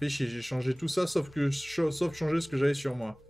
Me chier, j'ai changé tout ça sauf, que, sauf changer ce que j'avais sur moi.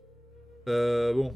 Euh, bon.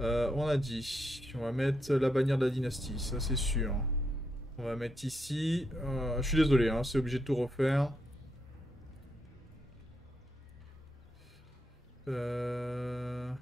Euh, on a dit. On va mettre la bannière de la dynastie, ça c'est sûr. On va mettre ici. Euh, je suis désolé, hein, c'est obligé de tout refaire. Euh...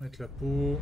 Mettre la peau.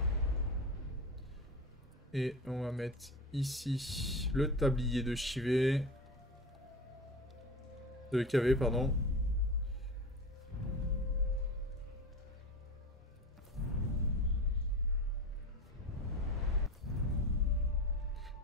Et on va mettre ici le tablier de Chivé. De pardon.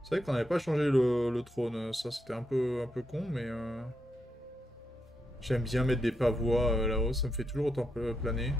C'est vrai qu'on n'avait pas changé le, trône, ça c'était un peu, un peu con, mais... Euh, j'aime bien mettre des pavois euh, là-haut, ça me fait toujours autant planer.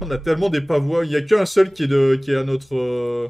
On a tellement des pavois, il n'y a qu'un seul qui est, de, qui est à notre... Euh,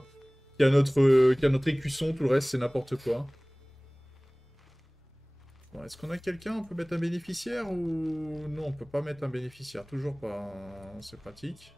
qui est notre, qui est à notre écusson, tout le reste c'est n'importe quoi. Est-ce qu'on a quelqu'un? On peut mettre un bénéficiaire ou... Non, on peut pas mettre un bénéficiaire. Toujours pas. Hein, c'est pratique.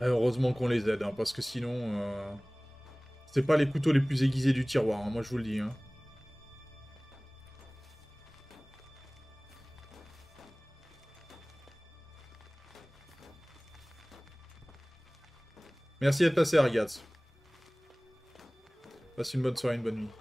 Heureusement qu'on les aide, hein, parce que sinon... Euh, c'est pas les couteaux les plus aiguisés du tiroir, hein, moi je vous le dis. Merci d'être passé, Argaz. Passe une bonne soirée, une bonne nuit.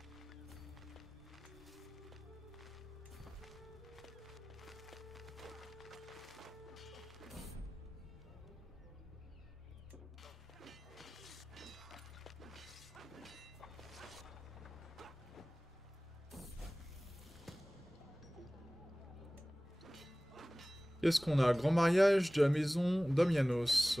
Qu'est-ce qu'on a Grand mariage de la maison Damianos.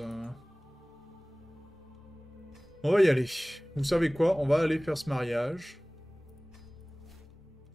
On va y aller. Vous savez quoi On va aller faire ce mariage.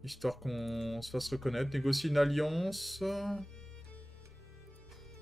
Histoire qu'on se fasse reconnaître. Négocier une alliance.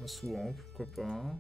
Un souvent, pourquoi pas.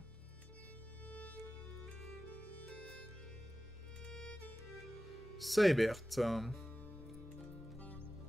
Saebert.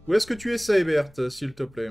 Où est-ce que tu es, Saebert, s'il te plaît?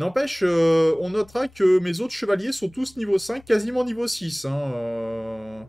N'empêche, euh, on notera que mes autres chevaliers sont tous niveau 5, quasiment niveau 6. Hein, euh.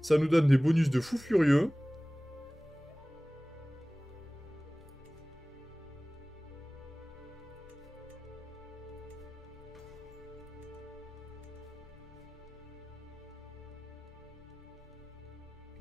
Ça nous donne des bonus de fou furieux.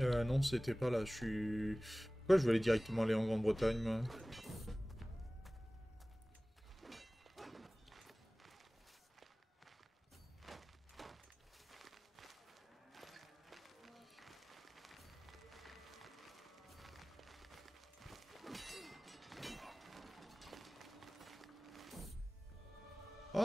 Euh, non, c'était pas là. Je suis... Pourquoi je voulais directement aller en Grande-Bretagne,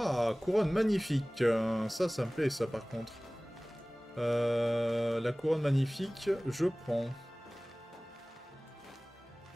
Ah, couronne magnifique. Ça, ça me plaît, ça, par contre. Euh, la couronne magnifique, je prends.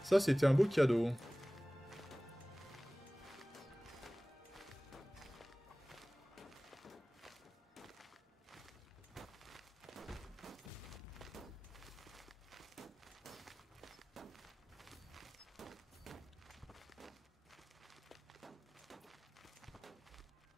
Ça, c'était un beau cadeau.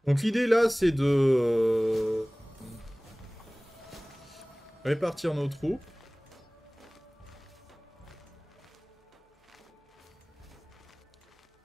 Donc l'idée là, c'est de euh, répartir nos troupes.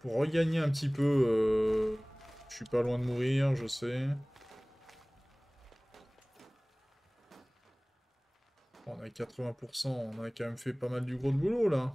Pour regagner un petit peu... Euh, je suis pas loin de mourir, je sais. On a 80%, on a quand même fait pas mal du gros de boulot là.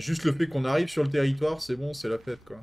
Juste le fait qu'on arrive sur le territoire, c'est bon, c'est la fête, quoi.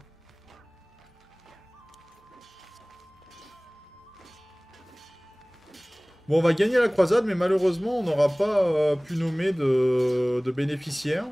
Bon, on va gagner la croisade, mais malheureusement, on n'aura pas euh, pu nommer de, de bénéficiaires.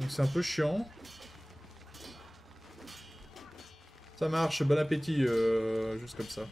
Donc c'est un peu chiant. Ça marche, bon appétit, euh, juste comme ça.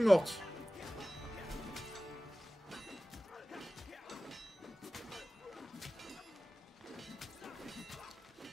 Morte.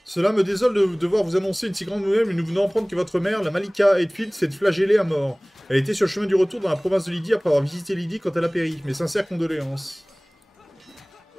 Cela me désole de devoir vous annoncer une si grande nouvelle, mais nous venons apprendre que votre mère, la Malika Edfield, s'est flagellée à mort. Elle était sur le chemin du retour dans la province de Lydie après avoir visité Lydie quand elle a péri. Mes sincères condoléances.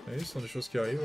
Oui, ce sont des choses qui arrivent,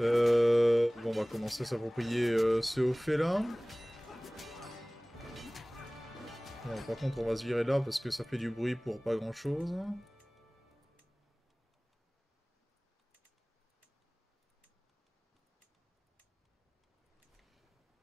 Euh... Bon, on va commencer à s'approprier euh, ce haut fait là. Par contre, on va se virer là parce que ça fait du bruit pour pas grand chose.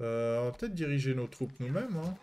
Euh, on va peut-être diriger nos troupes nous-mêmes. Hein.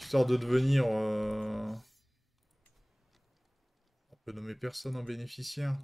Histoire de devenir... Euh... On peut nommer personne en bénéficiaire.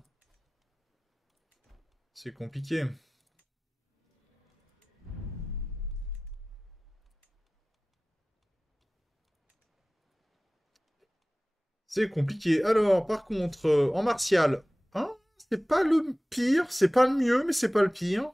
C'est compliqué. C'est compliqué. Alors, par contre, euh, en martial, hein c'est pas le pire, c'est pas le mieux, mais c'est pas le pire.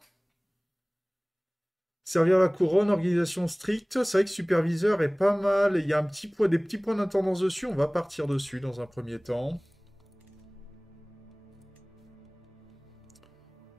Servir la couronne, organisation stricte. C'est vrai que superviseur est pas mal. Il y a un petit point, des petits points d'intendance dessus. On va partir dessus dans un premier temps.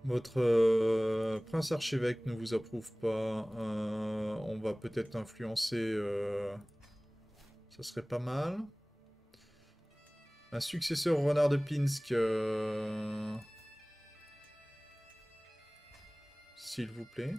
Votre euh, prince archevêque ne vous approuve pas. Euh, on va peut-être influencer. Ça serait pas mal. Un successeur renard de Pinsk. Euh, s'il vous plaît.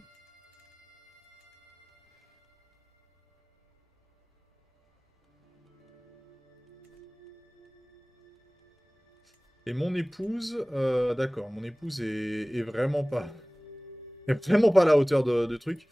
Et mon épouse, euh, d'accord, mon épouse est, vraiment pas, est vraiment pas à la hauteur de, truc.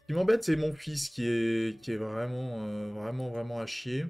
Ce qui m'embête, c'est mon fils qui est, qui est vraiment, euh, vraiment, vraiment à chier.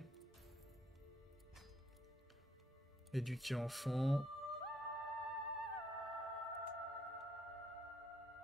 Éduquer enfant.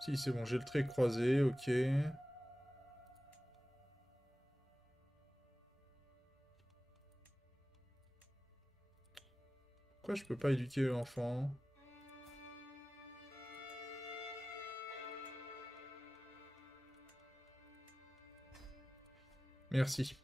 Si, c'est bon, j'ai le trait croisé, ok. Pourquoi je peux pas éduquer l'enfant? Merci.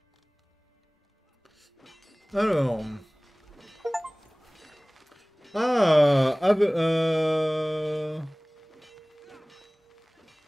Alors... Ah, ah euh...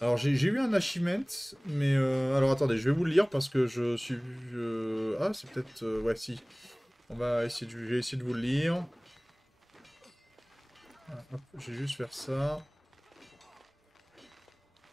Alors j'ai eu un achievement, mais euh... alors attendez, je vais vous le lire parce que je suis... Ah, c'est peut-être... Euh, ouais, si. On va essayer de... Essayer de vous le lire. Ah, je vais juste faire ça.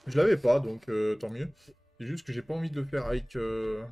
Je l'avais pas, donc euh, tant mieux. C'est juste que j'ai pas envie de le faire avec... Euh...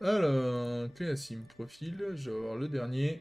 Alors, clé sim profil, je vais avoir le dernier.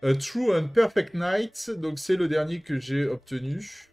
A True and Perfect Night, donc c'est le dernier que j'ai obtenu.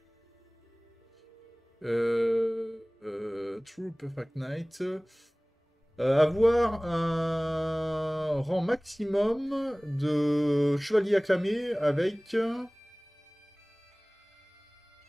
Euh, euh, True Perfect Night. Euh, avoir un rang maximum de chevalier acclamé avec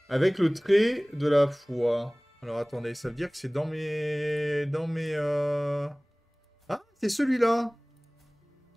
avec le trait de la foi. Alors attendez, ça veut dire que c'est dans mes dans mes ah c'est celui-là.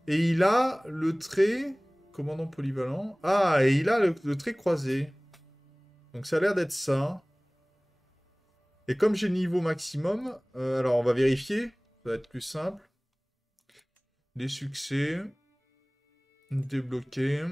Et il a le trait Commandant polyvalent. Ah, et il a le, trait croisé. Donc ça a l'air d'être ça. Et comme j'ai le niveau maximum, euh, alors on va vérifier. Ça va être plus simple. Les succès. Débloquer.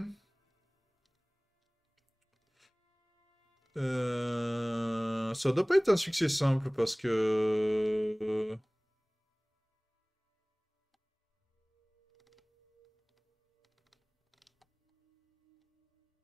Euh, ça doit pas être un succès simple parce que...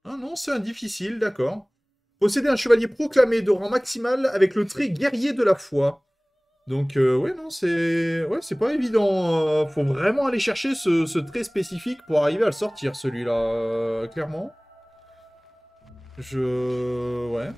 Ah non, c'est un difficile, d'accord. Posséder un chevalier proclamé de rang maximal avec le trait guerrier de la foi. Donc, euh, ouais, non, c'est... Ouais, pas évident. Euh, faut vraiment aller chercher ce, trait spécifique pour arriver à le sortir, celui-là, euh, clairement. Je... Ouais.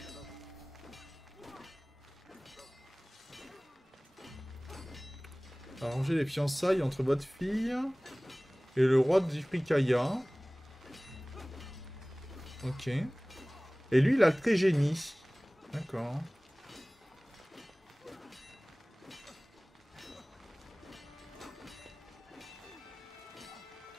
Arranger les fiançailles entre votre fille et le roi d'Ifrikaya. Ok. Et lui, il a le génie. D'accord.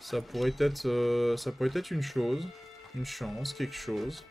Ça pourrait être, euh, ça pourrait être une chose, une chance, quelque chose.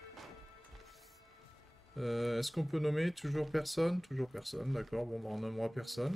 Euh, est-ce qu'on peut nommer toujours personne? Toujours personne, d'accord. Bon, bah, on nommera personne.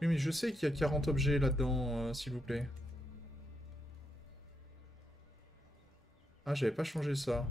Oui, mais je sais qu'il y a 40 objets là-dedans, euh, s'il vous plaît. Ah, j'avais pas changé ça.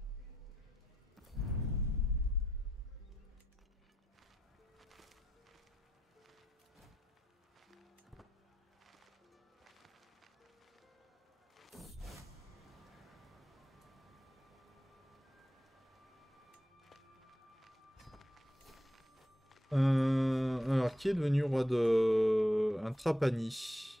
Roi de... Un Trapani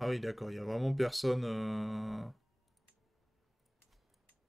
Ah oui, d'accord, il y a vraiment personne... Euh.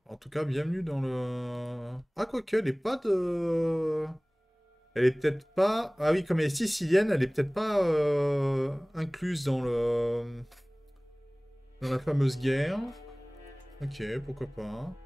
En tout cas, bienvenue dans le... Ah, quoique, elle est pas de... Elle est peut-être pas... Ah oui, comme elle est sicilienne, elle est peut-être pas euh, incluse dans le... Dans la fameuse guerre. Ok, pourquoi pas.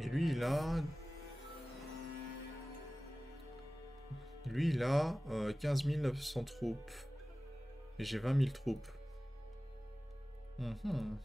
Et lui, il a... Lui, il a 15 900 troupes. Et j'ai 20 000 troupes. Mhm.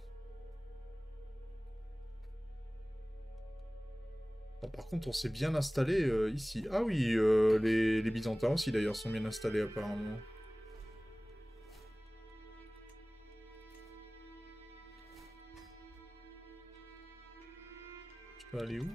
par contre, on s'est bien installé euh, ici. Ah oui, euh, les Byzantins aussi, d'ailleurs, sont bien installés, apparemment. Peux aller où?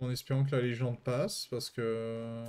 En espérant que la légende passe, parce que...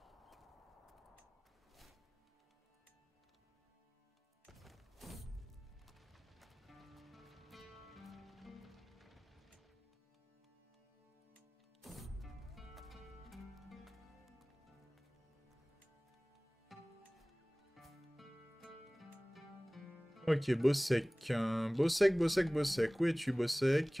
Ok, Bossek. Bossek, Bossek, Bossek. Où es-tu, Bossek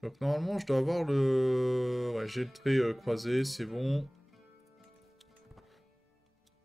Donc normalement, je dois avoir le... Ouais, j'ai le trait euh, croisé, c'est bon.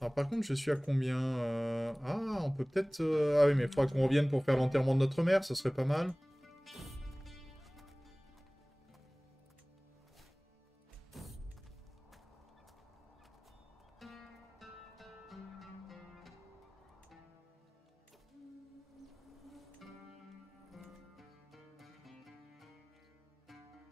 Alors par contre, je suis à combien euh, Ah, on peut peut-être... Euh, ah oui, mais il faudra qu'on revienne pour faire l'enterrement de notre mère, ça serait pas mal.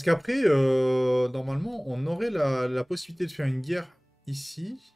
Parce qu'après, euh, normalement, on aurait la, possibilité de faire une guerre ici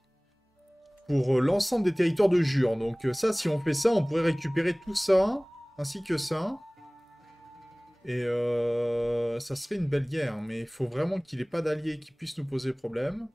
pour euh, l'ensemble des territoires de Jure. Donc euh, ça, si on fait ça, on pourrait récupérer tout ça, ainsi que ça. Et ça serait une belle guerre, mais il faut vraiment qu'il n'ait pas d'alliés qui puissent nous poser problème.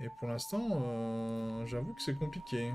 Et pour l'instant, j'avoue que c'est compliqué.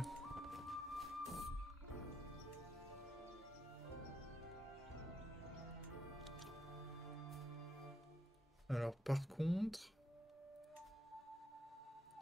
Par contre...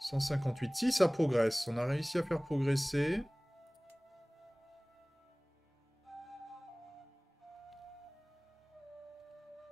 158. Si, ça progresse. On a réussi à faire progresser.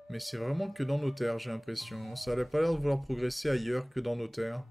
Mais c'est vraiment que dans nos terres, j'ai l'impression. Ça n'a pas l'air de vouloir progresser ailleurs que dans nos terres.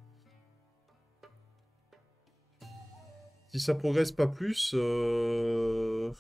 Si ça progresse pas plus... Euh...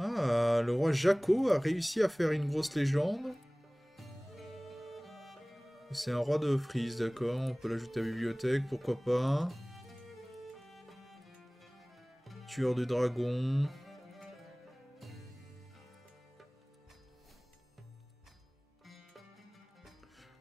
Ah, le roi Jaco a réussi à faire une grosse légende. C'est un roi de frise, d'accord. On peut l'ajouter à la bibliothèque, pourquoi pas. Tueur de dragon.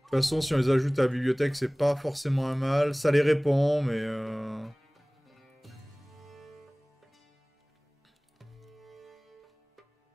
De toute façon, si on les ajoute à la bibliothèque, c'est pas forcément un mal. Ça les répand, mais... Euh...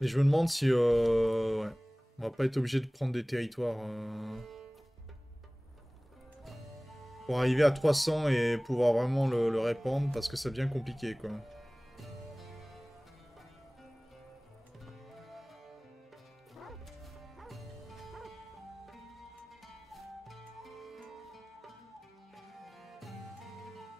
Et je me demande si... Euh... On va pas être obligé de prendre des territoires... Euh... Pour arriver à 300 et pouvoir vraiment le, le répandre, parce que ça devient compliqué, quoi.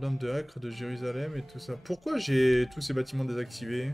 l'homme de Acre, de Jérusalem et tout ça. Pourquoi j'ai tous ces bâtiments désactivés?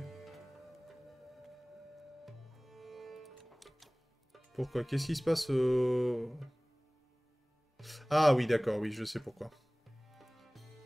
Pourquoi? Qu'est-ce qui se passe Ah oui, d'accord, oui, je sais pourquoi.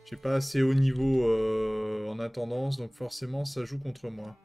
J'ai pas assez haut niveau euh, en intendance, donc forcément ça joue contre moi.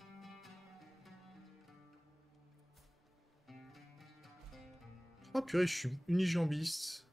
Ah purée, je suis unijambiste.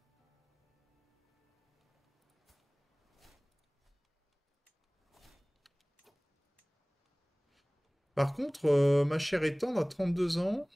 Par contre, euh, ma chère étendre à 32 ans.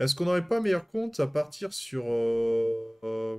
Est-ce qu'on n'aurait pas meilleur compte à partir sur euh, euh,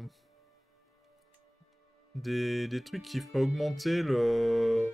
des, des, trucs qui feraient augmenter le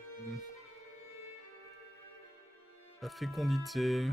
la fécondité?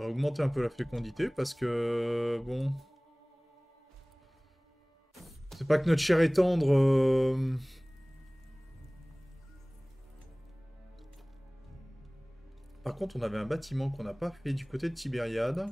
Va augmenter un peu la fécondité parce que, bon... C'est pas que notre chair est tendre... Euh, Par contre, on avait un bâtiment qu'on n'a pas fait du côté de Tibériade.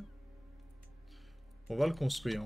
On va le construire.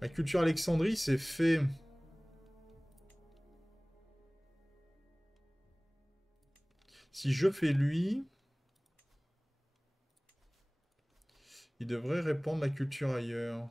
La culture Alexandrie, c'est fait... Si je fais lui... Il devrait répandre la culture ailleurs.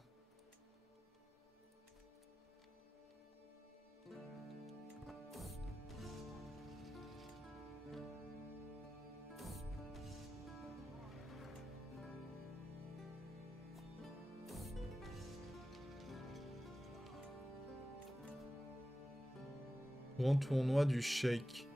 Grand tournoi du Shake.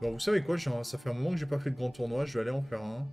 Bon, vous savez quoi, ça fait un moment que j'ai pas fait de grand tournoi, je vais aller en faire un.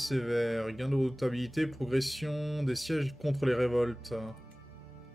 Sévère, gain de redoutabilité, progression des sièges contre les révoltes.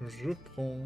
Je prends.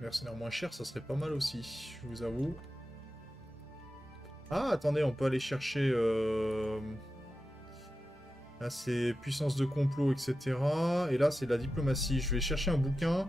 Mercenaire moins cher, ça serait pas mal aussi, je vous avoue. Ah, attendez, on peut aller chercher... Euh... Là, c'est puissance de complot, etc. Et là, c'est de la diplomatie. Je vais chercher un bouquin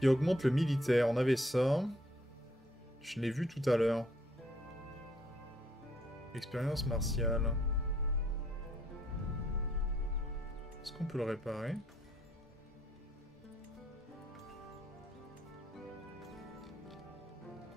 qui augmente le militaire. On avait ça. Je l'ai vu tout à l'heure. Expérience martiale. Est-ce qu'on peut le réparer?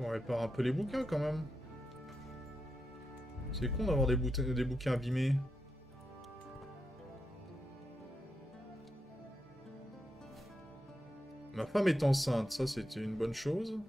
On répare un peu les bouquins quand même. C'est con d'avoir des, bouquins abîmés. Ma femme est enceinte, ça c'était une bonne chose.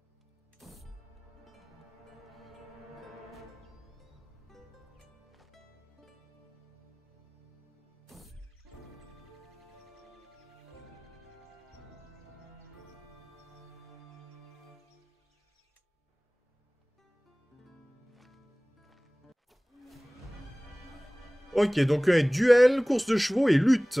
Ok, donc duel, course de chevaux et lutte.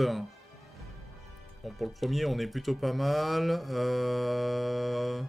Bon, pour le premier, on est plutôt pas mal. Euh,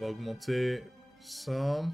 on va augmenter ça.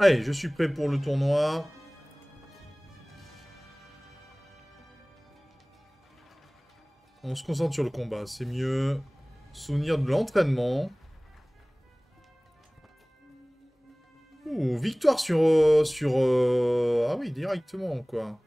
Allez, je suis prêt pour le tournoi. On se concentre sur le combat, c'est mieux. Souvenir de l'entraînement. Victoire sur... Euh, sur euh, Ah oui, directement, quoi.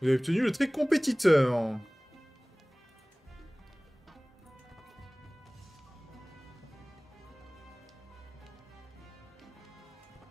Vous avez obtenu le trait compétiteur.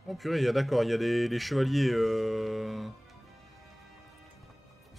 Oh purée, il y a d'accord, il y a les, chevaliers...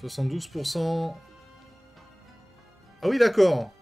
72%. Euh, ah oui, d'accord.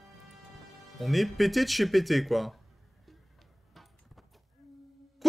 On est pété de chez pété, quoi.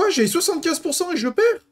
Quoi J'ai 75% et je perds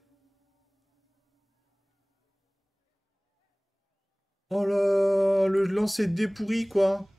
Oh là, le lancer dépourri, quoi.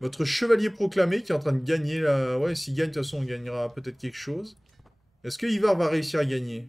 Votre chevalier proclamé qui est en train de gagner là. Ouais, s'il gagne, de toute façon, on gagnera peut-être quelque chose. Est-ce que Ivar va réussir à gagner?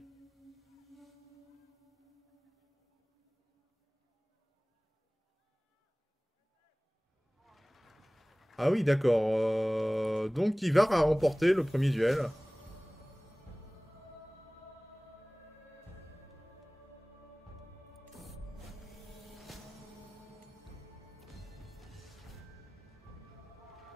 Ah oui, d'accord. Euh, donc Ivar a remporté le premier duel.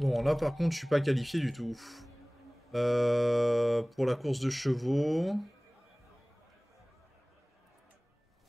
Bon, là par contre, je suis pas qualifié du tout. Euh, pour la course de chevaux.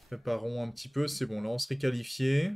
Préparons un petit peu, c'est bon, là on serait qualifié.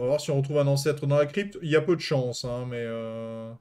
On va voir si on retrouve un ancêtre dans la crypte. Il y a peu de chance, hein, mais... Euh...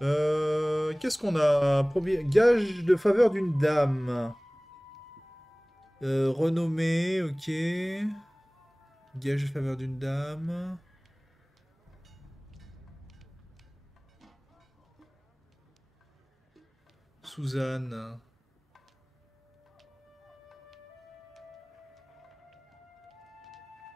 Euh, Qu'est-ce qu'on a? Gage de faveur d'une dame. Euh, renommée, ok. Gage de faveur d'une dame. Suzanne.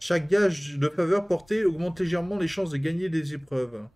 Chaque gage de faveur porté augmente légèrement les chances de gagner des épreuves.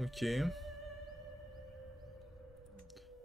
Ok. Ouais,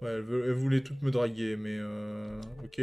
elle, voulait toutes me draguer, mais... Euh, ok.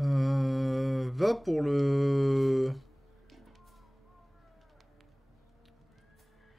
Euh, va pour le...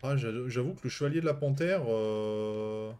Ah, j'avoue que le chevalier de la panthère... Euh...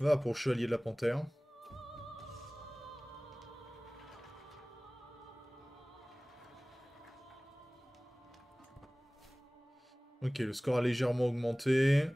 Va pour le chevalier de la panthère. Ok, le score a légèrement augmenté.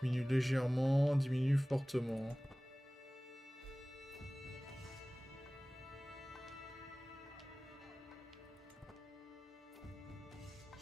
Diminue légèrement, diminue fortement.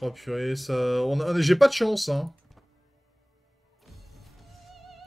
Oh purée, ça... J'ai pas de chance, hein.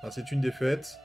Ah, c'est une défaite.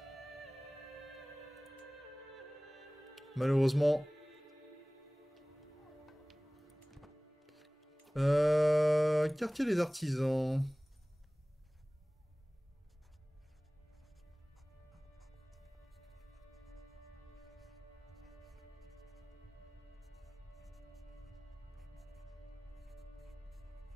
Malheureusement. Euh... Quartier des artisans.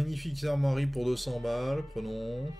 Magnifique armoirie pour 200 balles, prenons.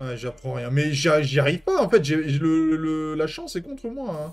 Ouais, j'apprends rien. Mais j'y arrive pas, en fait. Le, la chance est contre moi. Hein.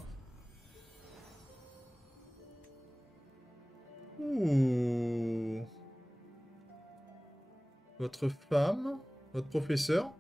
Votre femme Votre professeur.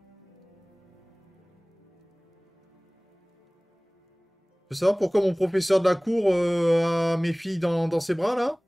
Veux savoir pourquoi mon professeur de la cour euh, a mes filles dans, dans ses bras, là.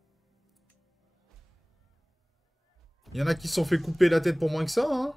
Il y en a qui se sont fait couper la tête pour moins que ça, hein.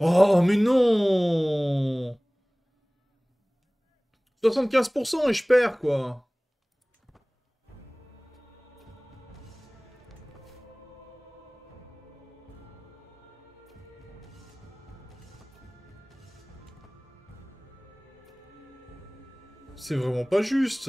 Oh, mais non 75% et je perds, quoi. C'est vraiment pas juste.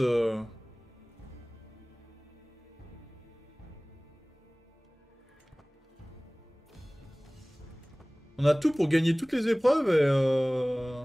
On a tout pour gagner toutes les épreuves et... Euh...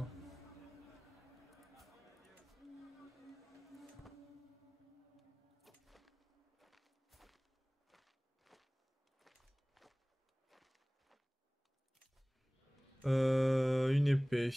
Euh, une épée.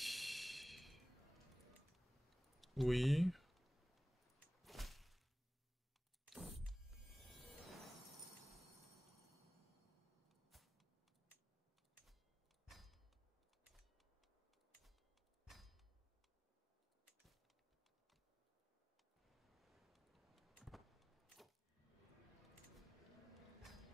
Oui.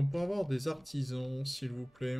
On peut avoir des artisans, s'il vous plaît.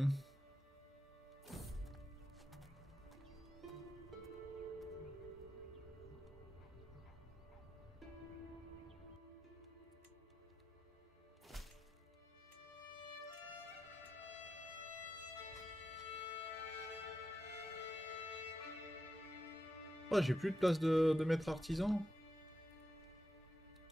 Oh, j'ai plus de place de, de maître artisan?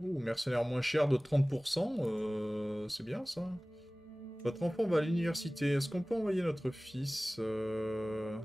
Ouh, mercenaire moins cher de 30%, euh, c'est bien ça. Votre enfant va à l'université, est-ce qu'on peut envoyer notre fils euh?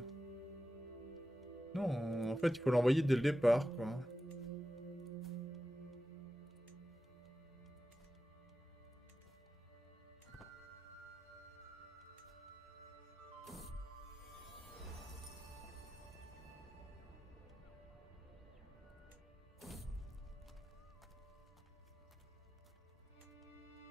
Non, en fait, il faut l'envoyer dès le départ, quoi.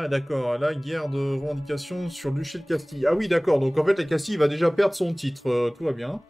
Ah d'accord, là, guerre de revendication sur le duché de Castille. Ah oui, d'accord, donc en fait, la Castille va déjà perdre son titre, euh, tout va bien.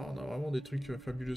Ah, on a vraiment des trucs euh, fabuleux.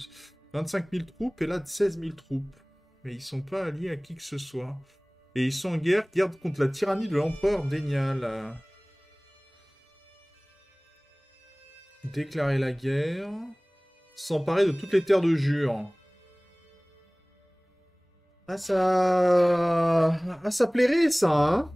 25 000 troupes, et là, 16 000 troupes. Mais ils sont pas alliés à qui que ce soit. Et ils sont en guerre, guerre contre la tyrannie de l'empereur Dénial. Déclarer la guerre s'emparer de toutes les terres de Jure. Ah, ça... Ah, ça plairait, ça, hein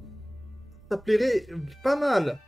Ça plairait pas mal.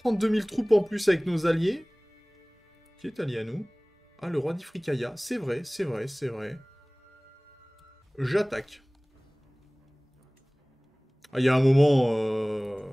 32 000 troupes en plus avec nos alliés. Qui est allié à nous? Ah, le roi d'Ifrikaya. C'est vrai, c'est vrai, c'est vrai. J'attaque. Ah, il y a un moment... Euh...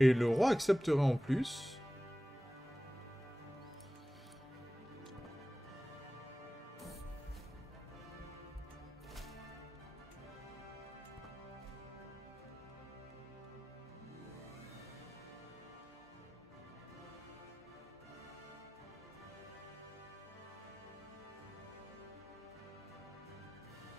Et le roi accepterait en plus.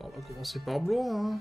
On va commencer par Blois, hein.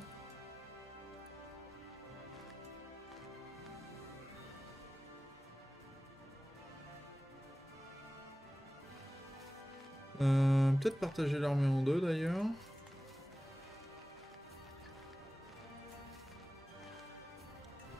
Peut-être partager l'armée en deux d'ailleurs.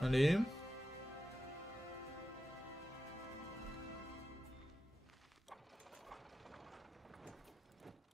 Allez.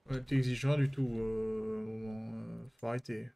Ouais, T'es exigeant du tout. Euh, euh, faut arrêter.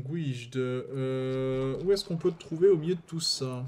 Guige, euh, où est-ce qu'on peut te trouver au milieu de tout ça?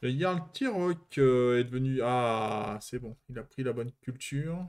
Le Jarl Tirok est devenu... Ah, c'est bon, il a pris la bonne culture.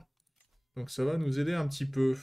Donc ça va nous aider un petit peu.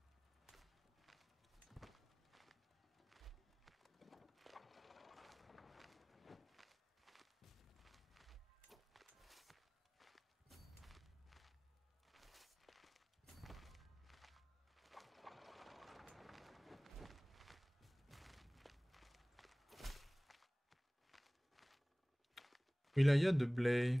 Wilaya de Blay.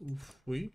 Ouf, oui.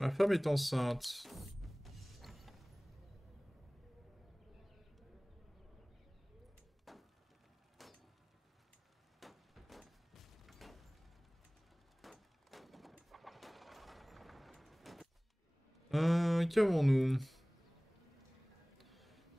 Ma femme est enceinte. Euh, qu'avons-nous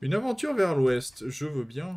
Une aventure vers l'ouest, je veux bien.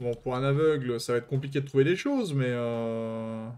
Bon, pour un aveugle, ça va être compliqué de trouver des choses, mais... Euh...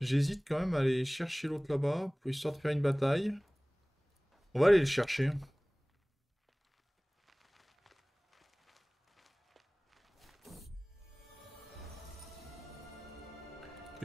J'hésite quand même à aller chercher l'autre là-bas, pour histoire de faire une bataille. On va aller le chercher.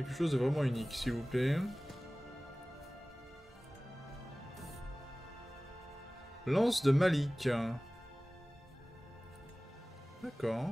Quelque chose de vraiment unique, s'il vous plaît. Lance de Malik. D'accord.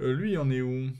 Euh, lui, il en est où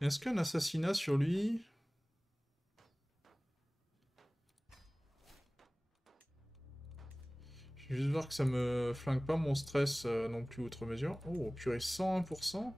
Est-ce qu'un assassinat sur lui Je vais juste voir que ça me flingue pas mon stress euh, non plus outre mesure. Oh, purée, 101%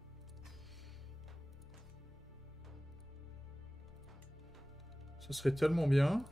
Ce serait tellement bien.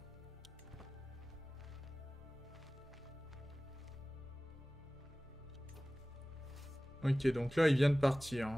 Ok, donc là, il vient de partir.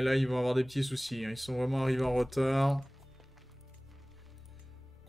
Là, ils vont avoir des petits soucis. Hein. Ils sont vraiment arrivés en retard.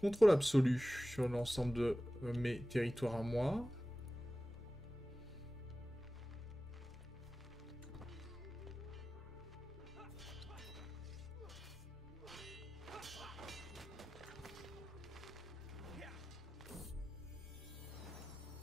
Contrôle absolu sur l'ensemble de mes territoires à moi.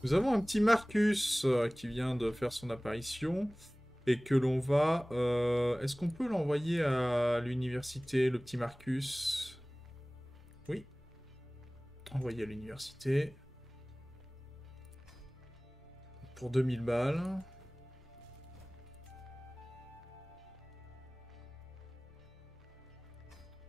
Nous avons un petit Marcus euh, qui vient de faire son apparition et que l'on va... Euh, est-ce qu'on peut l'envoyer à l'université, le petit Marcus? Oui. Envoyer à l'université. Pour 2000 balles.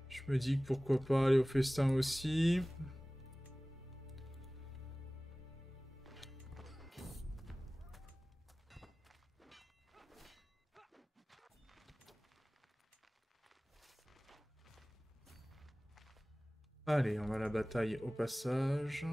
Je me dis que pourquoi pas aller au festin aussi. Allez, on va la bataille au passage.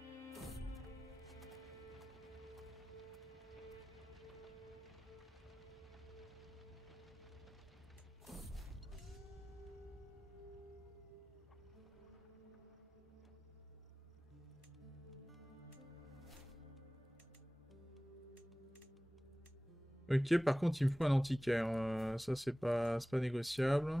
Ok, par contre, il me faut un antiquaire. Euh, ça, c'est pas, pas négociable.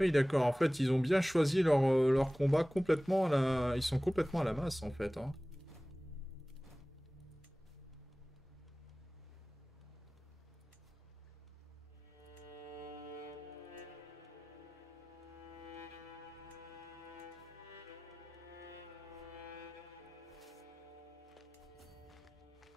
Oui, d'accord. En fait, ils ont bien choisi leur, euh, leur combat complètement à la... Ils sont complètement à la masse, en fait. Hein.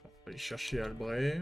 On va aller chercher Albray.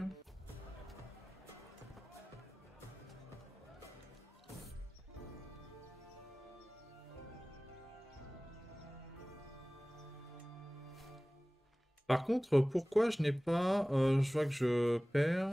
Par contre, pourquoi je n'ai pas... Euh, je vois que je perds...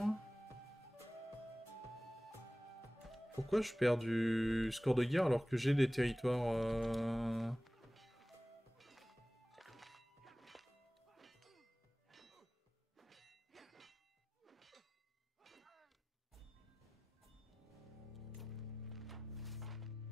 Pourquoi je perds du score de guerre alors que j'ai des territoires... Euh...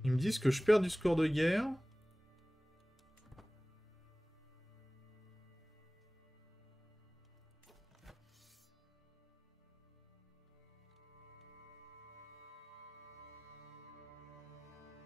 Ils me disent que je perds du score de guerre.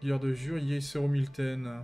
Guerre de Jurier, Milten.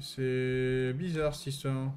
C'est bizarre cette histoire.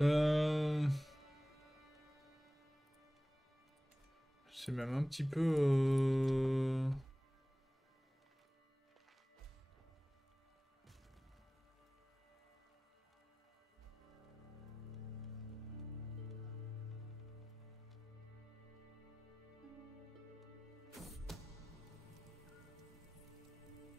Euh... C'est même un petit peu... Euh...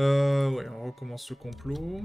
Euh, ouais, on recommence le complot.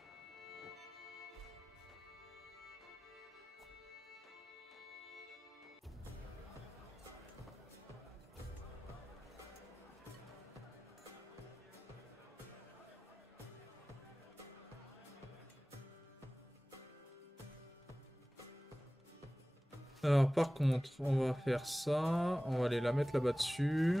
Par contre, on va faire ça. On va aller la mettre là-bas dessus.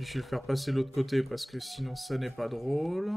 Je vais le faire passer de l'autre côté parce que sinon ça n'est pas drôle.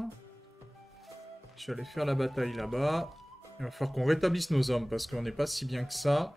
Je vais aller faire la bataille là-bas. Il va falloir qu'on rétablisse nos hommes parce qu'on n'est pas si bien que ça.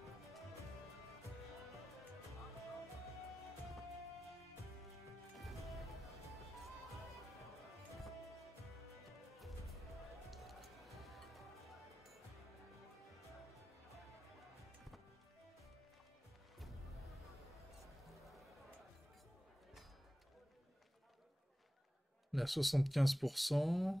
75%.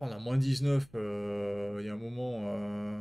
On a moins 19, euh, il y a un moment... Euh,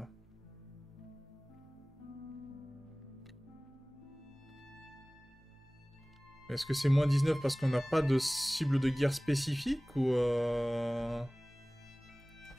est-ce que c'est moins 19 parce qu'on n'a pas de cible de guerre spécifique ou... Euh...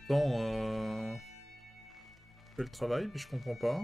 Attends, euh... fait le travail, mais je comprends pas.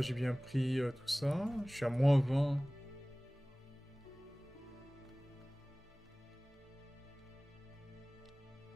J'ai bien pris euh, tout ça. Je suis à moins 20.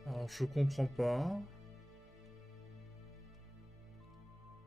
Alors, je comprends pas.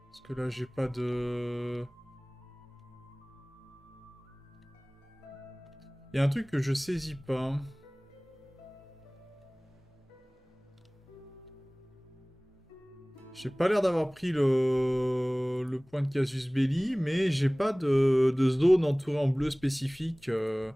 Parce que là, j'ai pas de... Il y a un truc que je saisis pas. J'ai pas l'air d'avoir pris le... point de casus belli, mais j'ai pas de... zone entourée en bleu spécifique euh,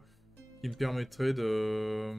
qui me permettrait de...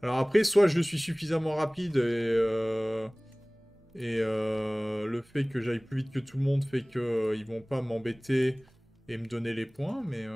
Alors après, soit je suis suffisamment rapide et... euh, Et euh, le fait que j'aille plus vite que tout le monde fait qu'ils vont pas m'embêter et me donner les points, mais...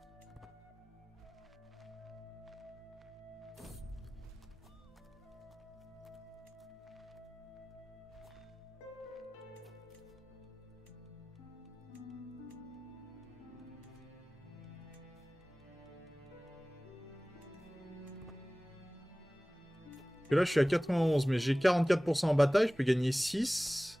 là, je suis à 91, mais j'ai 44% en bataille, je peux gagner 6.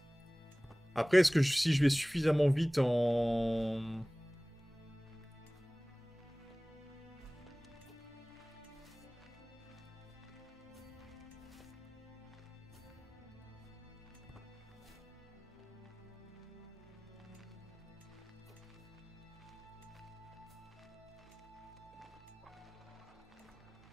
Après, est-ce que si je vais suffisamment vite en...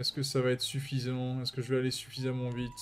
Est-ce que ça va être suffisant Est-ce que je vais aller suffisamment vite?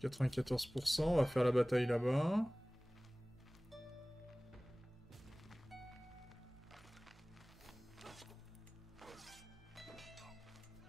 J'ai 94%, on va faire la bataille là-bas.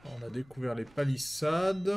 On a découvert les palissades.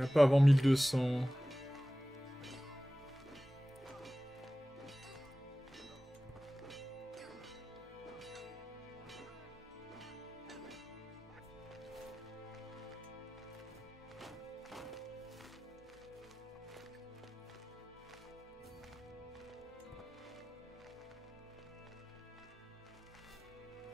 Il pas avant 1200.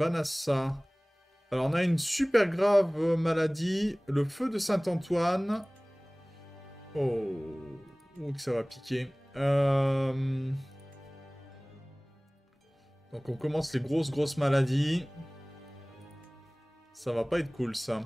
Banassa. Alors, on a une super grave euh, maladie, le feu de Saint-Antoine. Oh, oh, que ça va piquer. Euh, Donc, on commence les grosses, grosses maladies. Ça va pas être cool, ça.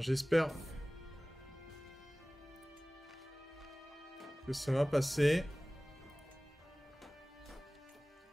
J'espère que ça va passer.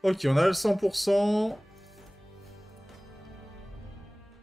Ok, on a le 100%.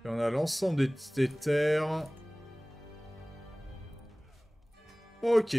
Et on a l'ensemble des, terres. Ok.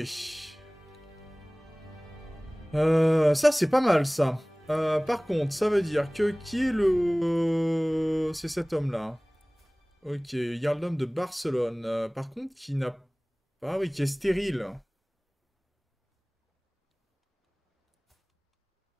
Euh, ça, c'est pas mal, ça. Euh, par contre, ça veut dire que qui est le... C'est cet homme-là? Ok, Yardom de Barcelone. Euh, par contre, qui n'a pas... Ah oui, qui est stérile.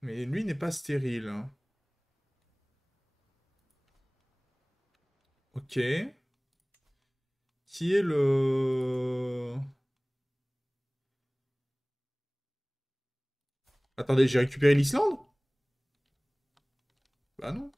Mais lui n'est pas stérile. Ok. Qui est le... Attendez, j'ai récupéré l'Islande? Bah non.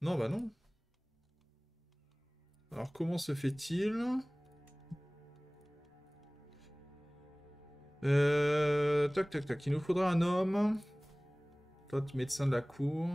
Non, bah non. Alors comment se fait-il Euh, tac, tac, tac. Il nous faudra un homme. Toi, médecin de la cour.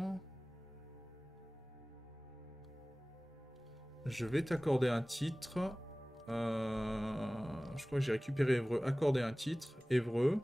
Je vais t'accorder un titre. Euh, je crois que j'ai récupéré Évreux. Accorder un titre. Évreux.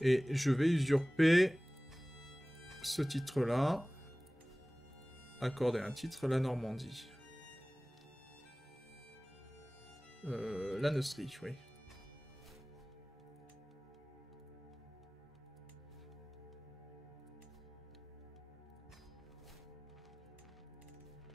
Et je vais usurper ce titre-là. Accorder un titre, la Normandie. Euh, la Neustrie, oui.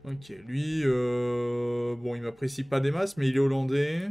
Ok, lui, euh, bon, il m'apprécie pas des masses, mais il est hollandais.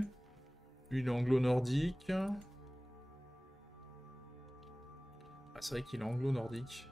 Lui, il est anglo-nordique. C'est vrai qu'il est anglo-nordique.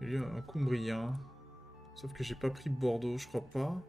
Et lui, un Cumbrien. Sauf que j'ai pas pris Bordeaux, je crois pas.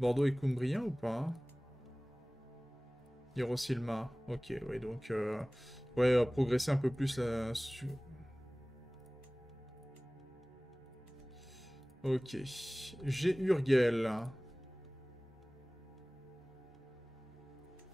Bordeaux est Cumbrien ou pas? Hirosilma. Ok, ouais, donc... Euh, ouais, progresser un peu plus là... Ok. J'ai Urgel.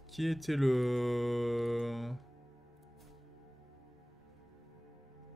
Qui était le...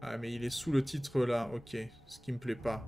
Ah, mais il est sous le titre là. Ok, ce qui me plaît pas.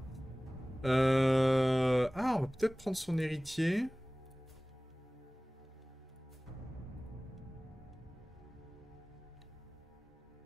Euh... Ah, on va peut-être prendre son héritier.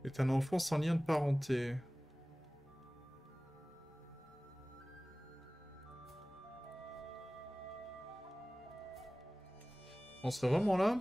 Est un enfant sans lien de parenté. On serait vraiment là?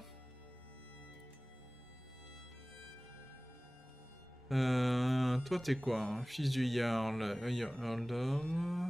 Euh, Toi, t'es quoi Fils du Jarl. Euh,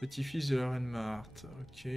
Petit-fils de la reine Marthe. Ok.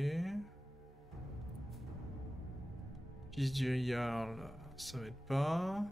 Fils du Jarl. Ça m'aide pas.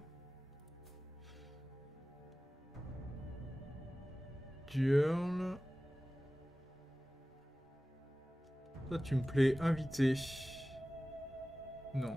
Duel. Toi, tu me plais invité. Non.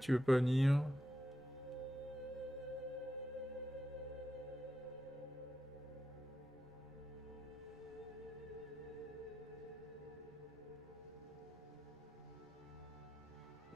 Tu veux pas venir?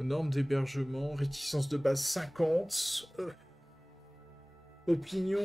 Normes d'hébergement, réticence de base 50. Euh. Opinion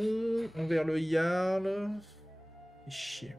envers le Jarl. Chier.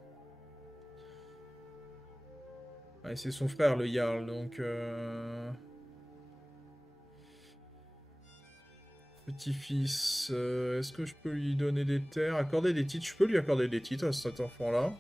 Ouais, c'est son frère le Jarl, donc... Euh. Petit-fils, euh, est-ce que je peux lui donner des terres Accorder des titres? Je peux lui accorder des titres à cet enfant-là.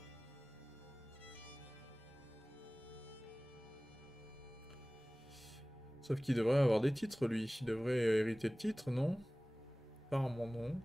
Sauf qu'il devrait avoir des titres, lui. Il devrait hériter de titres, non? Apparemment, non.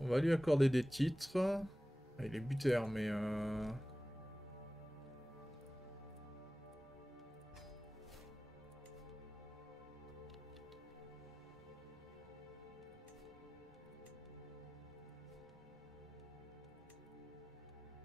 On va lui accorder des titres. Ah, il est buteur, mais... Euh...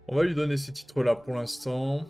On va lui donner ces titres-là pour l'instant.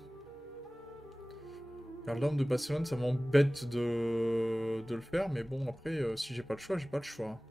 L'homme de Barcelone, ça m'embête de... le faire, mais bon, après, euh, si j'ai pas le choix, j'ai pas le choix.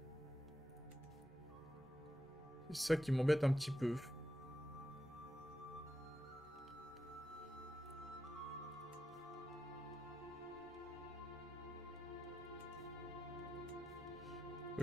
C'est ça qui m'embête un petit peu.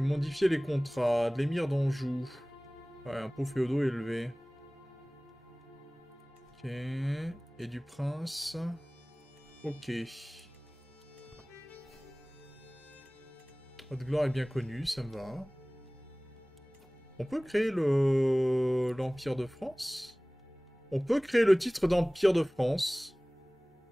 modifier les contrats. De l'émir d'Anjou. Ouais, un pot féodaux élevé. Et du prince. Ok. Votre gloire est bien connue, ça me va. On peut créer le l'Empire de France? On peut créer le titre d'Empire de France.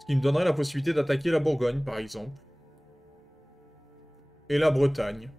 Ce qui me donnerait la possibilité d'attaquer la Bourgogne, par exemple. Et la Bretagne.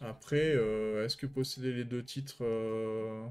Après, euh, est-ce que posséder les deux titres... Euh,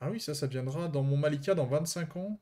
ah oui, ça, ça viendra dans mon Malika dans 25 ans.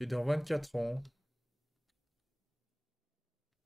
Et dans 24 ans.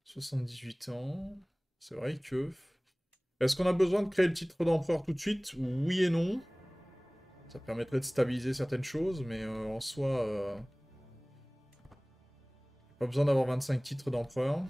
78 ans. C'est vrai que... Est-ce qu'on a besoin de créer le titre d'empereur tout de suite? Oui et non. Ça permettrait de stabiliser certaines choses, mais euh, en soi... Pas besoin d'avoir 25 titres d'empereur.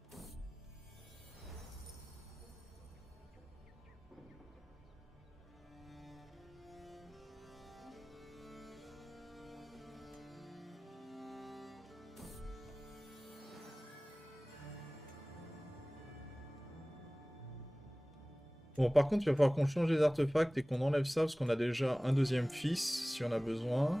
Bon, par contre, il va falloir qu'on change les artefacts et qu'on enlève ça, parce qu'on a déjà un deuxième fils, si on a besoin.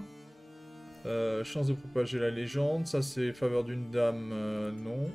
Euh, chance de propager la légende, ça c'est faveur d'une dame, euh, non.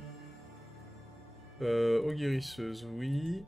Euh, guérisseuse, oui.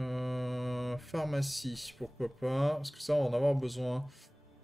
Euh, pharmacie, pourquoi pas, parce que ça on va en avoir besoin.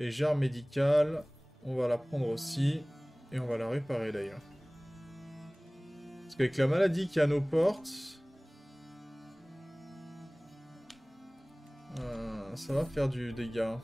Et jarre médicale, on va la prendre aussi, et on va la réparer d'ailleurs. Parce qu'avec la maladie qui est à nos portes, Euh, ça va faire du dégât.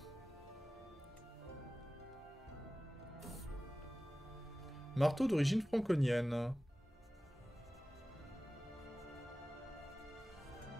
Marteau d'origine franconienne.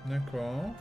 D'accord.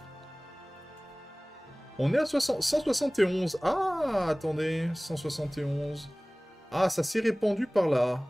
On est à 171. Ah, attendez. 171. Ah, ça s'est répandu par là.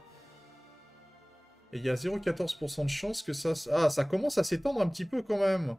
Et il y a 0,14% de chance que ça... Ah, ça commence à s'étendre un petit peu quand même.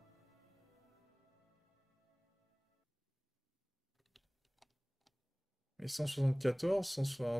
Et 174,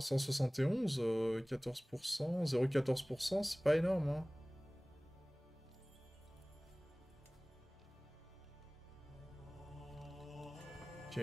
171, 14%, 0,14%, c'est pas énorme. Hein. Ok.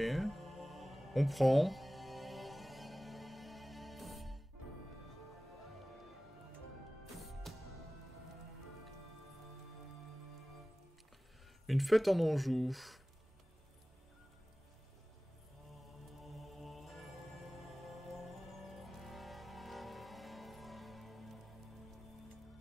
On prend. Une fête en Anjou.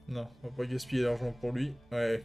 Non, on va pas gaspiller l'argent pour lui. Ouais.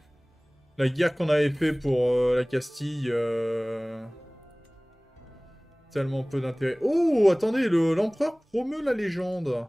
La guerre qu'on avait fait pour euh, la Castille... Euh, tellement peu d'intérêt. Oh, attendez, l'empereur promeut la légende.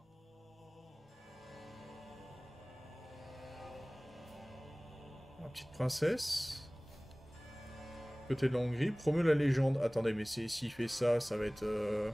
La petite princesse. Côté de la Hongrie, promeut la légende. Attendez, mais s'il fait ça, ça va être... Euh,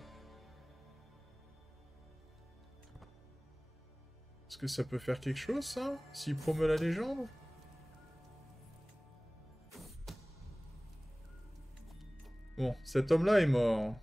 que ça peut faire quelque chose, ça S'il promeut la légende? Bon, cet homme-là est mort.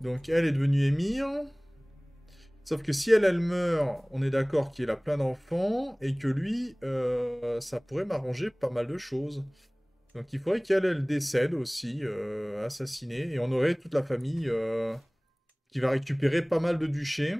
Donc elle est devenue émir. Sauf que si elle, elle meurt, on est d'accord qu'il a plein d'enfants, et que lui, euh, ça pourrait m'arranger pas mal de choses. Donc il faudrait qu'elle, elle décède aussi, euh, assassinée, et on aurait toute la famille euh, qui va récupérer pas mal de duchés.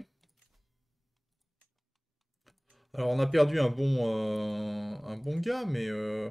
Alors, on a perdu un bon, euh, un bon gars, mais euh,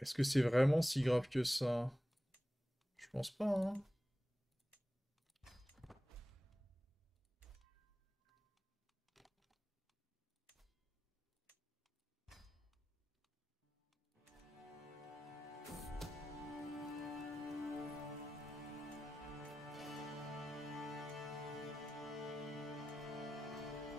est-ce que c'est vraiment si grave que ça? Je pense pas, hein.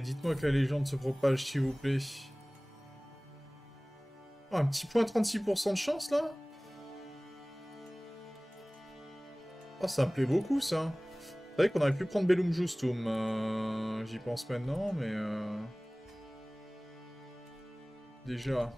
Dites-moi que la légende se propage, s'il vous plaît. Oh, un petit point 36% de chance, là Oh, ça me plaît beaucoup, ça. C'est vrai qu'on aurait pu prendre Bellum Justum. Euh, j'y pense maintenant, mais... Euh, déjà,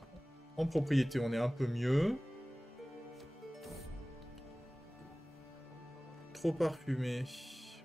en propriété, on est un peu mieux. Trop parfumé.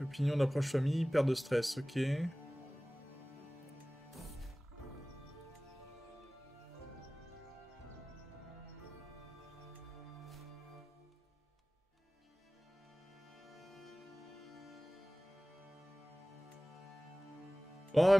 Opinion d'approche famille, perte de stress, ok.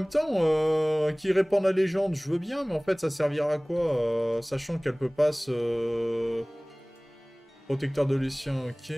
Temps, euh, qui répand la légende, je veux bien, mais en fait, ça servira à quoi euh, Sachant qu'elle peut pas se... Protecteur de Lucien, ok.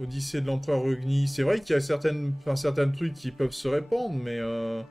Odyssée de l'Empereur Rugni. C'est vrai qu'il y a certaines, enfin, certains trucs qui peuvent se répandre, mais euh,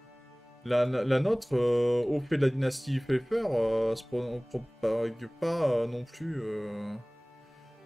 la, nôtre, au fait de la dynastie Pfeffer, on ne propague pas non plus...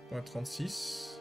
Point 36.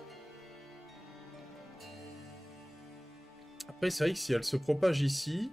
Après, c'est vrai que si elle se propage ici,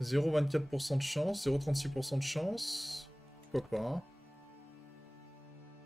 0,24% de chance, 0,36% de chance, pourquoi pas. Hein.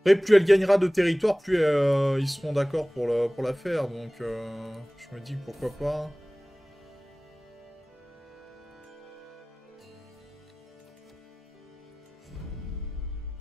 Après, plus elle gagnera de territoire, plus euh, ils seront d'accord pour, pour la faire, donc euh, je me dis pourquoi pas.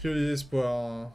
Que les espoirs. Hein.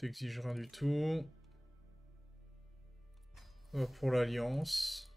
T'exiges rien du tout. Pour l'Alliance.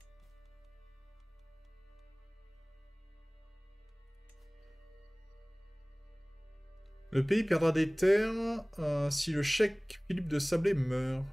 Le pays perdra des terres euh, si le chèque Philippe de Sablé meurt.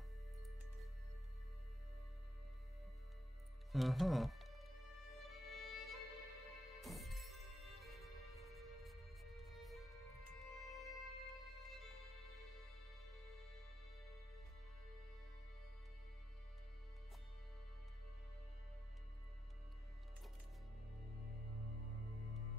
Ah, ah.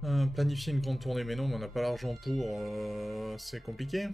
Euh, planifier une grande tournée, mais non, mais on n'a pas l'argent pour. Euh, c'est compliqué.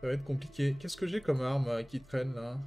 Ça va être compliqué. Qu'est-ce que j'ai comme arme euh, qui traîne là?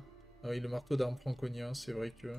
Ah oui, le marteau d'armes franconien, c'est vrai que...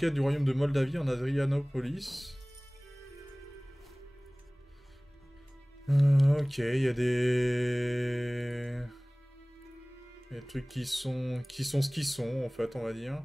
Du royaume de Moldavie en Adrianopolis. Euh, ok, il y a des... des trucs qui sont qui sont ce qu'ils sont, en fait, on va dire.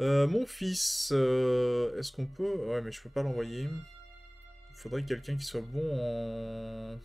Euh, mon fils, euh, est-ce qu'on peut... Ouais, mais je peux pas l'envoyer. Il faudrait quelqu'un qui soit bon en...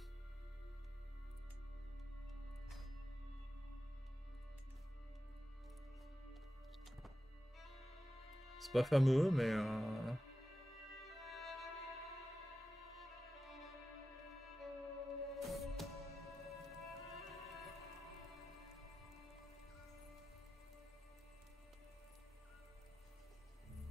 pas fameux, mais... Euh,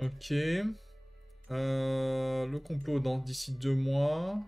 ok. Euh, le complot dans d'ici deux mois.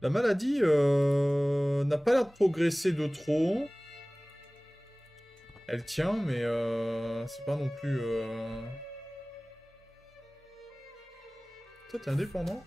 La maladie euh, n'a pas l'air de progresser de trop. Elle tient, mais euh, c'est pas non plus... Toi, t'es indépendant?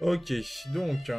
Ok, donc...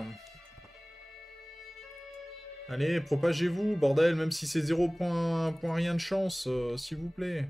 Allez, propagez-vous, bordel, même si c'est 0 point, point rien de chance, euh, s'il vous plaît.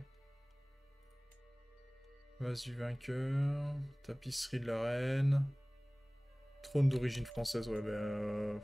Vas-y, vainqueur. Tapisserie de la reine. Trône d'origine française, ouais, ben... Euh,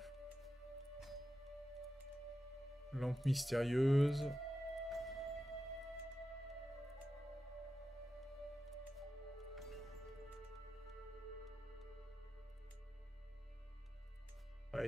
lampe mystérieuse.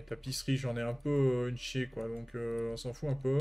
Tapisserie, j'en ai un peu euh, une chier, quoi, donc euh, on s'en fout un peu.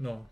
Non.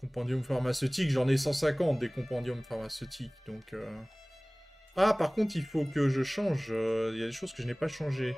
Compendium pharmaceutique, j'en ai 150 des compendiums pharmaceutiques, donc... Euh. Ah, par contre, il faut que je change. Il y a des choses que je n'ai pas changées.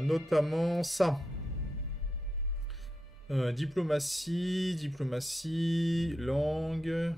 notamment ça. diplomatie, diplomatie, langue...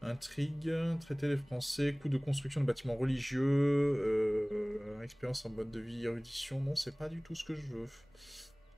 Intrigue, traiter les Français, coût de construction de bâtiments religieux, euh, expérience en mode de vie, érudition. Non, c'est pas du tout ce que je veux.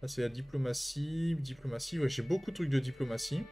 Là, c'est la diplomatie. Diplomatie, ouais, j'ai beaucoup de trucs de diplomatie.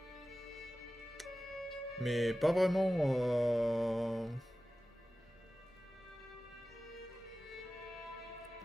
Mais pas vraiment... Euh,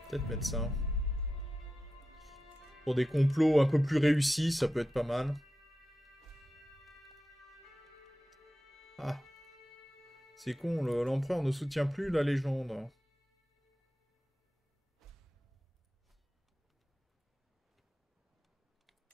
peut-être mettre ça. Pour des complots un peu plus réussis, ça peut être pas mal. Ah. C'est con, l'empereur ne soutient plus la légende.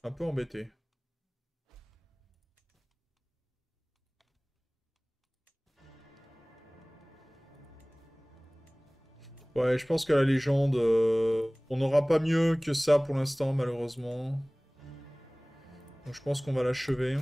Un peu embêté. Ouais, je pense que la légende, euh, on n'aura pas mieux que ça pour l'instant, malheureusement. Donc je pense qu'on va l'achever.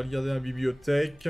Va le garder à la bibliothèque.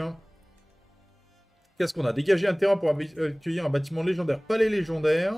Qu'est-ce qu'on a? Dégagé un terrain pour accueillir un bâtiment légendaire. Palais légendaire.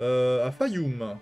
Euh, à Fayoum.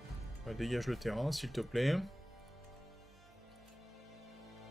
dégage le terrain, s'il te plaît.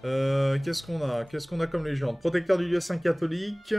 Euh, Qu'est-ce qu'on a? Qu'est-ce qu'on a comme légende? Protecteur du lieu saint catholique.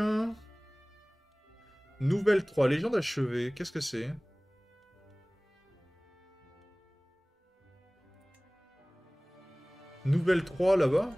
Nouvelle 3, légende achevée. Qu'est-ce que c'est? Nouvelle 3 là-bas?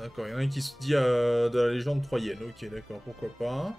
D'accord, il y en a un qui se dit euh, de la légende troyenne. Ok, d'accord, pourquoi pas.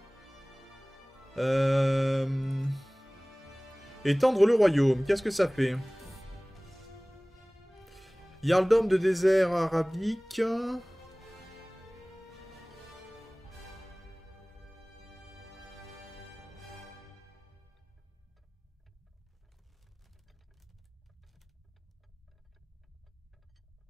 Euh... Étendre le royaume, qu'est-ce que ça fait? Yaldom de désert arabique.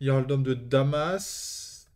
Yaldom de Damas.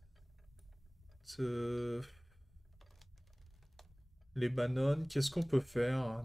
Les bananes, qu'est-ce qu'on peut faire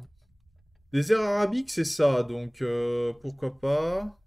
Désert arabique, c'est ça, donc euh, pourquoi pas?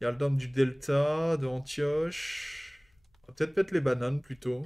Dôme du Delta, de Antioche. On va peut-être les bananes plutôt.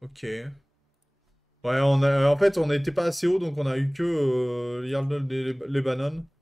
Ok. Ouais, on en fait, on n'était pas assez haut, donc on a eu que euh, les, les, bananes. Euh,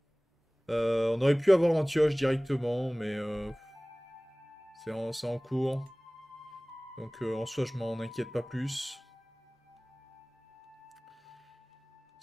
on aurait pu avoir Antioche directement, mais euh, c'est en, cours. Donc en soi, je m'en inquiète pas plus.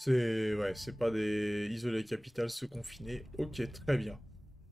C'est ouais, c'est pas des isolés capitales se confiner. Ok, très bien.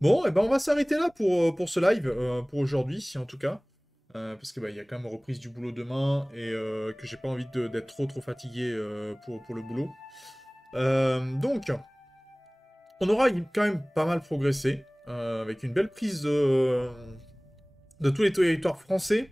Bon, et eh ben on va s'arrêter là pour, euh, ce live, euh, pour aujourd'hui, en tout cas. Euh, parce que bah, il y a quand même reprise du boulot demain et que j'ai pas envie d'être trop trop fatigué pour le boulot. donc, on aura quand même pas mal progressé, avec une belle prise de, de tous les territoires français,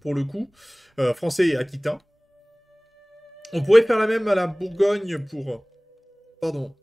pour le coup, français et aquitains. On pourrait faire la même à la Bourgogne pour... Pardon.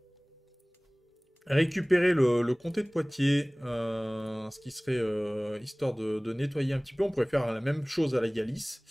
Récupérer le, comté de Poitiers, euh, ce qui serait euh, histoire de, nettoyer un petit peu. On pourrait faire la même chose à la Galice.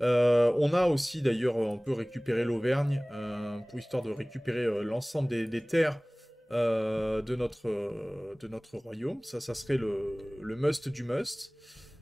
Euh, on a aussi d'ailleurs, on peut récupérer l'Auvergne, pour histoire de récupérer l'ensemble des, terres de, notre, royaume. Ça, ça serait le, must du must.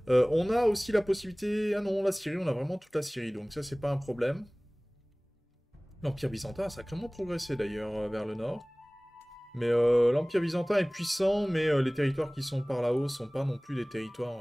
on a aussi la possibilité... Ah non, la Syrie, on a vraiment toute la Syrie, donc ça, c'est pas un problème. L'Empire byzantin a sacrément progressé d'ailleurs euh, vers le nord. Mais euh, l'Empire byzantin est puissant, mais euh, les territoires qui sont par là-haut sont pas non plus des territoires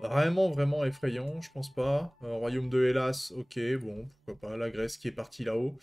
vraiment, vraiment effrayants, je pense pas. Royaume de Hellas, ok, bon, pourquoi pas. La Grèce qui est partie là-haut.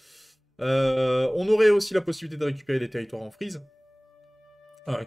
on aurait aussi la possibilité de récupérer des territoires en frise.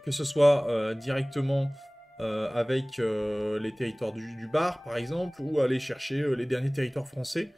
que ce soit directement avec les territoires du, Bar, par exemple, ou aller chercher les derniers territoires français.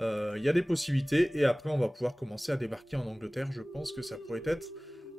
Euh, il y a des possibilités, et après on va pouvoir commencer à débarquer en Angleterre. Je pense que ça pourrait être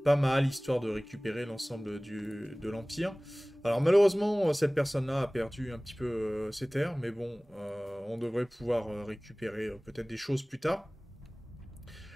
pas mal, histoire de récupérer l'ensemble de l'Empire. Alors malheureusement, cette personne-là a perdu un petit peu euh, ses terres, mais bon, euh, on devrait pouvoir récupérer peut-être des choses plus tard.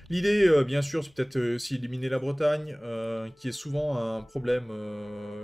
L'idée, bien sûr, c'est peut-être aussi éliminer la Bretagne, qui est souvent un problème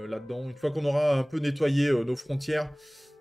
là-dedans. Une fois qu'on aura un peu nettoyé nos frontières,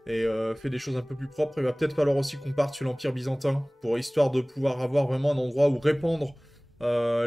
et euh, fait des choses un peu plus propres, il va peut-être falloir aussi qu'on parte sur l'Empire byzantin, pour histoire de pouvoir avoir vraiment un endroit où répandre euh,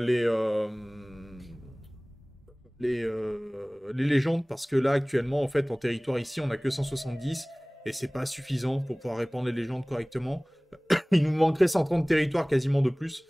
les, euh, les, légendes, parce que là, actuellement, en fait, en territoire ici, on n'a que 170, et c'est pas suffisant pour pouvoir répandre les légendes correctement. il nous manquerait 130 territoires quasiment de plus,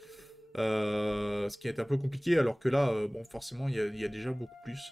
ce qui est un peu compliqué, alors que là, bon, forcément, il y, a déjà beaucoup plus.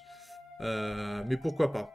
mais pourquoi pas?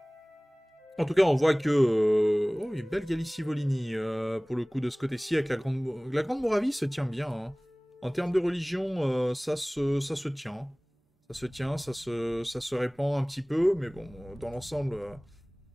En tout cas, on voit que... Euh, oh, une belle Galicie-Volini, euh, pour le coup, de ce côté-ci, avec la Grande... La Grande Moravie se tient bien. Hein. En termes de religion, euh, ça, se... ça se tient. Ça se tient, ça se... ça se répand un petit peu, mais bon, dans l'ensemble,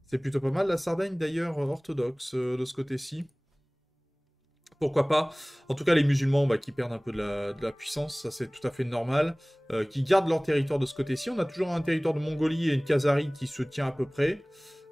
c'est plutôt pas mal. La Sardaigne, d'ailleurs, orthodoxe, de ce côté-ci. Pourquoi pas? En tout cas, les musulmans bah, qui perdent un peu de la, puissance, ça c'est tout à fait normal. qui gardent leur territoire de ce côté-ci. On a toujours un territoire de Mongolie et une Khazarie qui se tient à peu près.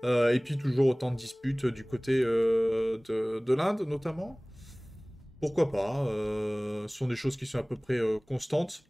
Euh, et puis toujours autant de disputes du côté euh, de, l'Inde, notamment. Pourquoi pas euh, Ce sont des choses qui sont à peu près constantes.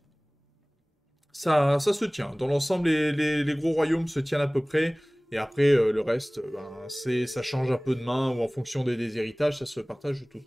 Ça, ça se tient. Dans l'ensemble, les, gros royaumes se tiennent à peu près. Et après, le reste, ben, ça change un peu de main ou en fonction des, héritages, ça se partage tout.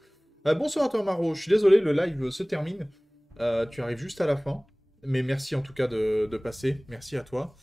bonsoir à toi, Maro. Je suis désolé, le live se termine. tu arrives juste à la fin. Mais merci en tout cas de, passer. Merci à toi.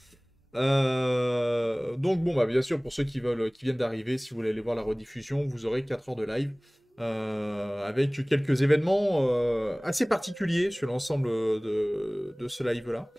Euh, donc bon, bah bien sûr, pour ceux qui veulent, qui viennent d'arriver, si vous voulez aller voir la rediffusion, vous aurez 4 heures de live. Avec quelques événements assez particuliers sur l'ensemble de, ce live-là.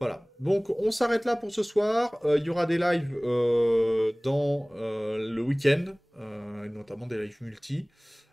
Voilà, donc on s'arrête là pour ce soir. Il y aura des lives dans le week-end, notamment des lives multi.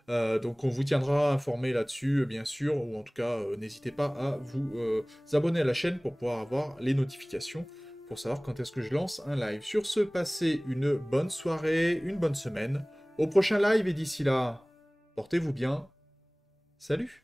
Euh, donc on vous tiendra informé là-dessus, bien sûr, ou en tout cas, euh, n'hésitez pas à vous euh, abonner à la chaîne pour pouvoir avoir les notifications, pour savoir quand est-ce que je lance un live. Sur ce, passez une bonne soirée, une bonne semaine. Au prochain live, et d'ici là, portez-vous bien. Salut